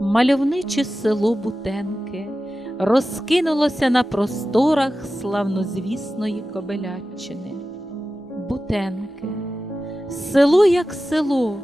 Мальовниче село Бутенки розкинулося на просторах славнозвісної Кобеляччини. Бутенки, село як село,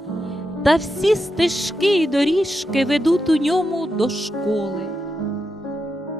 та всі стежки й доріжки ведуть у ньому до школи.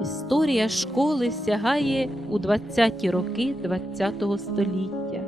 Історія школи сягає у 20-ті роки ХХ століття.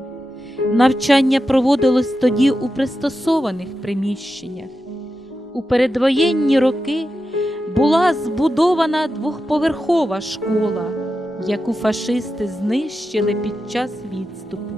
Навчання проводилось тоді у пристосованих приміщеннях. У передвоєнні роки була збудована двохповерхова школа, яку фашисти знищили під час відступу.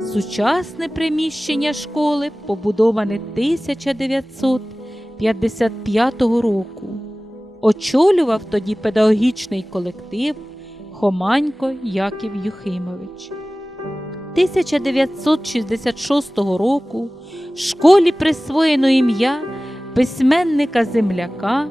Сучасне приміщення школи побудоване 1955 року. Очолював тоді педагогічний колектив Хоманько Яків Юхимович. 1966 року школі присвоєно ім'я письменника земляка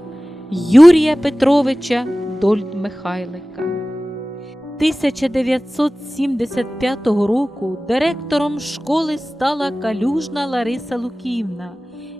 Юрія Петровича Дольд Михайлика. 1975 року директором школи стала калюжна Лариса Луківна,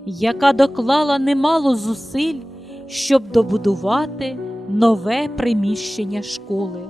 яка доклала немало зусиль, щоб добудувати нове приміщення школи.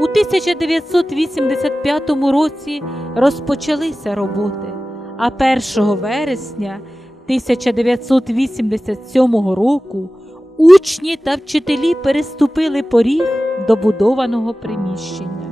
У 1985 році розпочалися роботи, а 1 вересня 1987 року учні та вчителі переступили поріг добудованого приміщення.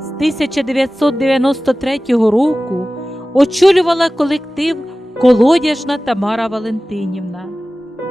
З 1993 року очолювала колектив Колодяжна Тамара Валентинівна.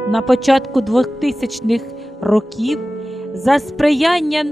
На початку 2000-х років за сприяння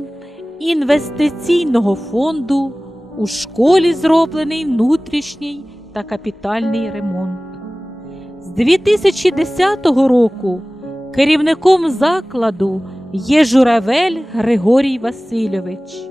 інвестиційного фонду у школі зроблений внутрішній та капітальний ремонт. З 2010 року керівником закладу є Журавель Григорій Васильович.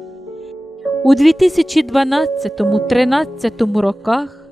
У 2012-13 роках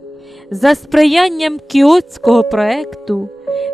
за сприянням кіотського проекту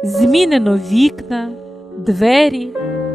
змінено вікна, двері,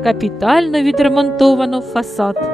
капітально відремонтовано фасад.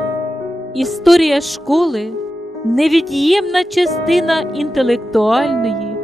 Історія школи невід'ємна частина інтелектуальної,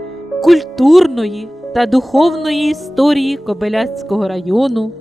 культурної та духовної історії Кобиляцького району,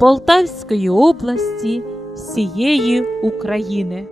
Полтавської області, всієї України.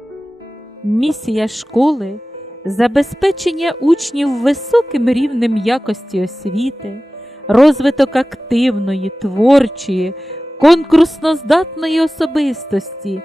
Місія школи забезпечення учнів високим рівнем якості освіти, розвиток активної, творчої, конкурсноздатної особистості,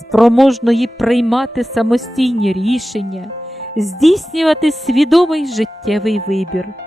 спроможної приймати самостійні рішення, здійснювати свідомий життєвий вибір.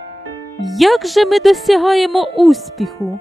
Як же ми досягаємо успіху?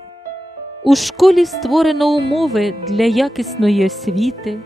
У школі створено умови для якісної освіти,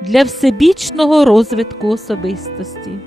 для всебічного розвитку особистості,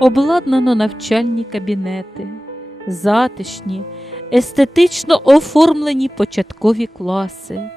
обладнано навчальні кабінети, затишні, естетично оформлені початкові класи.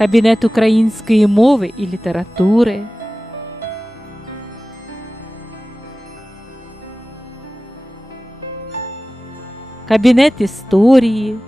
Кабінет української мови і літератури. Кабінет історії.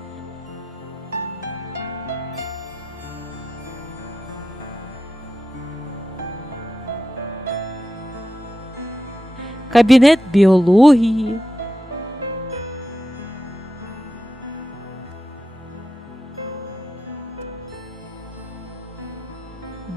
Кабінет біології.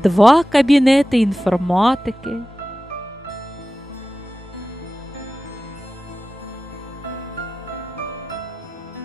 Два кабінети інформатики.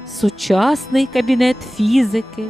Сучасний кабінет фізики.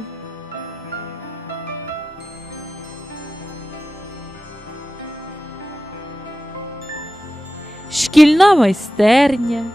Шкільна майстерня.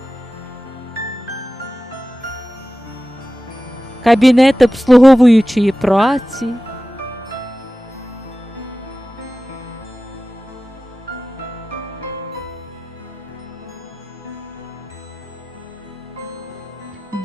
Кабінет обслуговуючої праці.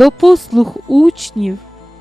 До послуг учнів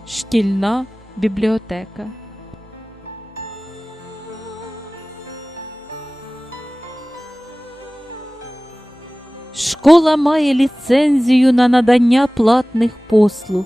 шкільна бібліотека. Школа має ліцензію на надання платних послуг.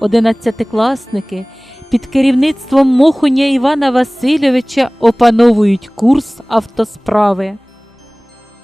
Одинадцятикласники під керівництвом Мохоня Івана Васильовича опановують курс автосправи.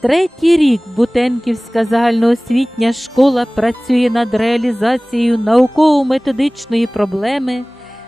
Третій рік Бутенківська загальноосвітня школа працює над реалізацією науково-методичної проблеми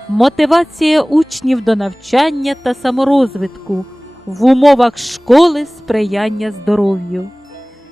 мотивація учнів до навчання та саморозвитку в умовах школи сприяння здоров'ю.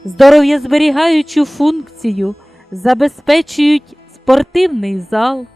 Здоров'язберігаючу функцію забезпечують спортивний зал,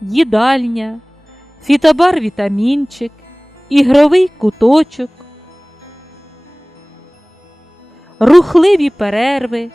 їдальня, фітобар-вітамінчик, ігровий куточок, рухливі перерви,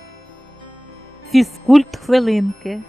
фізкульт хвилинки.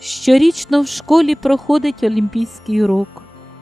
Щорічно в школі проходить олімпійський урок.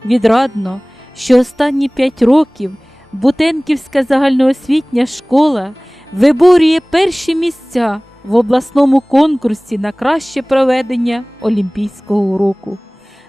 Відрадно, що останні п'ять років Бутенківська загальноосвітня школа виборює перші місця в обласному конкурсі на краще проведення олімпійського уроку.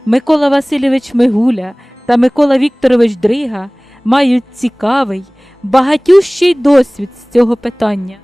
Микола Васильович Мигуля та Микола Вікторович Дрига мають цікавий, багатющий досвід з цього питання.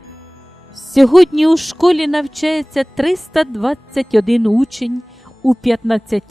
Сьогодні у школі навчається 321 учень у 15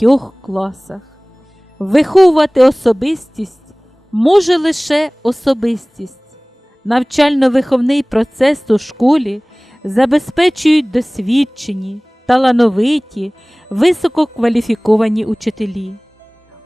класах. Виховувати особистість може лише особистість. Навчально-виховний процес у школі забезпечують досвідчені, талановиті, висококваліфіковані учителі.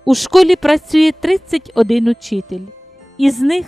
У школі працює 31 учитель, із них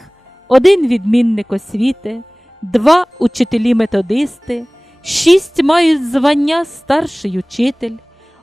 один відмінник освіти, два учителі-методисти, шість мають звання старший учитель,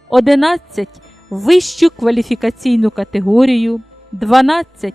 11 вищу кваліфікаційну категорію, 12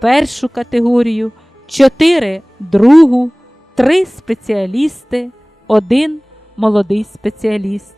першу категорію, 4 другу, 3 спеціалісти, 1 молодий спеціаліст.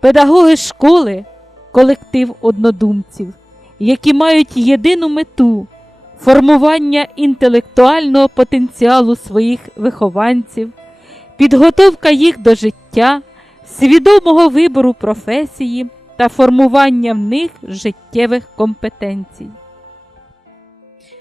Педагоги школи колектив однодумців, які мають єдину мету формування інтелектуального потенціалу своїх вихованців, підготовка їх до життя, свідомого вибору професії та формування в них життєвих компетенцій.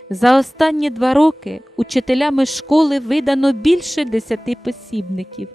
За останні два роки учителями школи видано більше десяти посібників.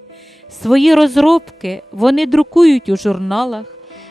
Свої розробки вони друкують у журналах,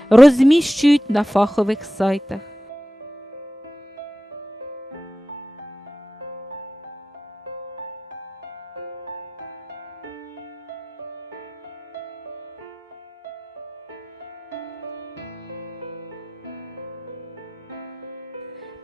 розміщують на фахових сайтах.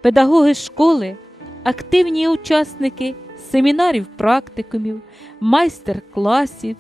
Педагоги школи активні учасники семінарів, практикумів, майстер-класів.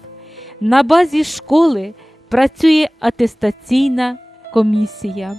На базі школи працює атестаційна комісія.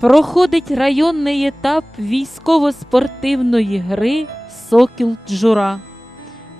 Проходить районний етап військово-спортивної гри Сокіл Джура.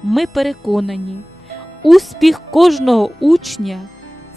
Ми переконані, успіх кожного учня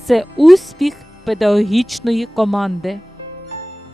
це успіх педагогічної команди.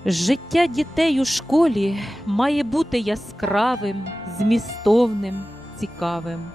Життя дітей у школі має бути яскравим, змістовним, цікавим.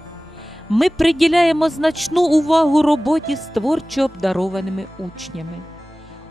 Ми приділяємо значну увагу роботі з творчо обдарованими учнями.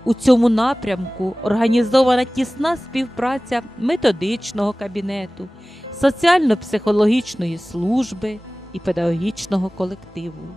У цьому напрямку організована тісна співпраця методичного кабінету, соціально-психологічної служби і педагогічного колективу.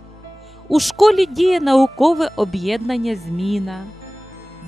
У школі діє наукове об'єднання Зміна,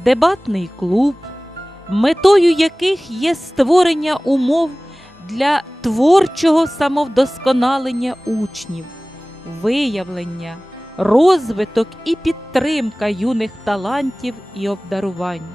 дебатний клуб метою яких є створення умов для творчого самовдосконалення учнів, виявлення, розвиток і підтримка юних талантів і обдарувань,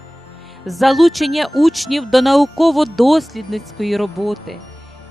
залучення учнів до науково-дослідницької роботи,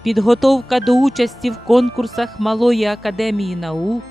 підготовка до участі в конкурсах Малої академії наук,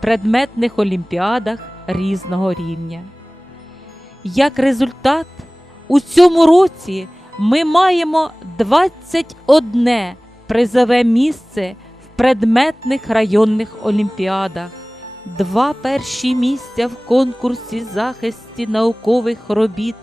предметних олімпіадах різного рівня. Як результат, у цьому році ми маємо 21 призове місце в предметних районних олімпіадах, два перші місця в конкурсі захисті наукових робіт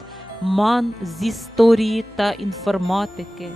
МАН з історії та інформатики.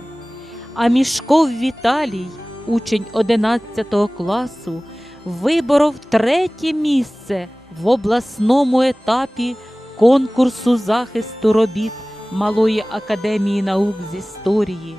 А Мішков Віталій, учень 11 класу, виборов третє місце в обласному етапі конкурсу захисту робіт Малої академії наук з історії.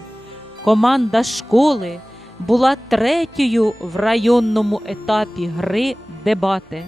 Команда школи була третьою в районному етапі гри дебати.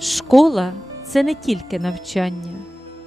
Школа це не тільки навчання.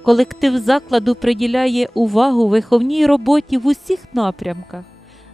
Колектив закладу приділяє увагу виховній роботі в усіх напрямках,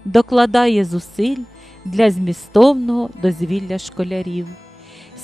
докладає зусиль для змістовного дозвілля школярів.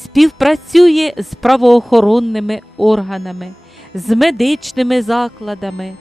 Співпрацює з правоохоронними органами, з медичними закладами,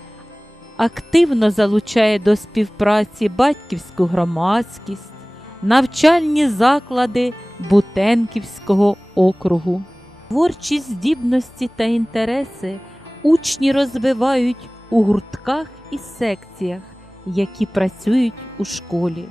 активно залучає до співпраці батьківську громадськість, навчальні заклади Бутенківського округу. Творчі здібності та інтереси учні розвивають у гуртках і секціях, які працюють у школі.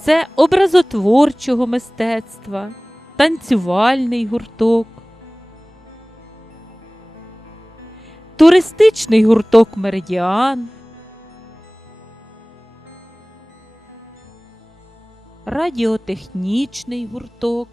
Це образотворчого мистецтва, танцювальний гурток, туристичний гурток Меридіан, радіотехнічний гурток,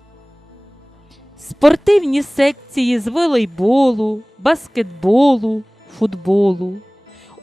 спортивні секції з волейболу, баскетболу, футболу.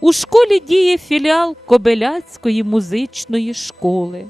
У школі діє філіал Кобеляцької музичної школи.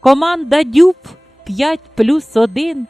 Команда Дюб 5 плюс 1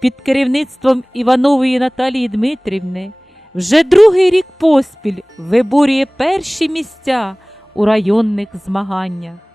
під керівництвом Іванової Наталії Дмитрівни вже другий рік поспіль виборює перші місця у районних змаганнях.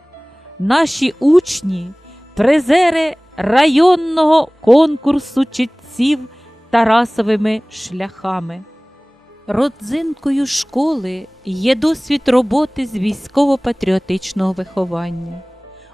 Наші учні призери районного конкурсу читців Тарасовими шляхами. Родзинкою школи є досвід роботи з військово-патріотичного виховання.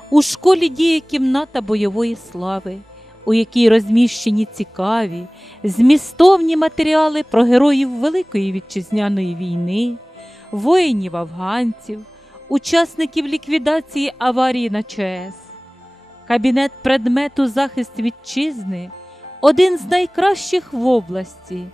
У школі діє кімната бойової слави, у якій розміщені цікаві, змістовні матеріали про героїв Великої Вітчизняної війни, воїнів афганців, учасників ліквідації аварії на ЧАЕС. Кабінет предмету захист вітчизни один з найкращих в області,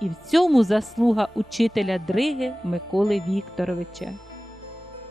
і в цьому заслуга учителя Дриги Миколи Вікторовича.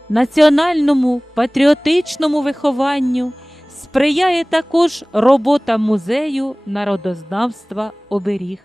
Національному патріотичному вихованню сприяє також робота музею народознавства оберіг.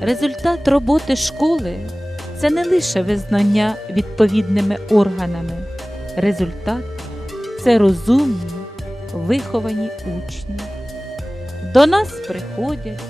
Результат роботи школи це не лише визнання відповідними органами. Результат це розумні, виховані учні. До нас приходять,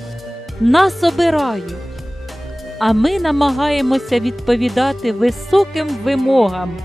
нас обирають, а ми намагаємося відповідати високим вимогам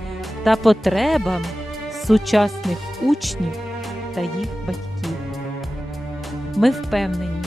та потребам сучасних учнів та їх батьків. Ми впевнені,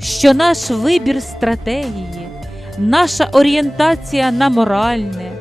що наш вибір стратегії, наша орієнтація на моральне,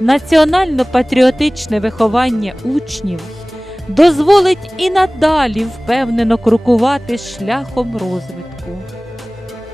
національно-патріотичне виховання учнів дозволить і надалі впевнено крокувати шляхом розвитку.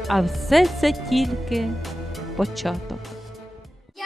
А все це тільки початок. Я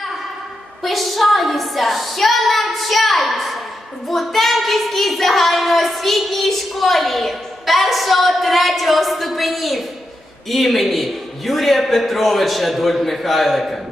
Пишаюся Що навчаюся? в Бутенківській загальноосвітній школі першого-третього ступенів. Імені Юрія Петровича Дольд Михайлика.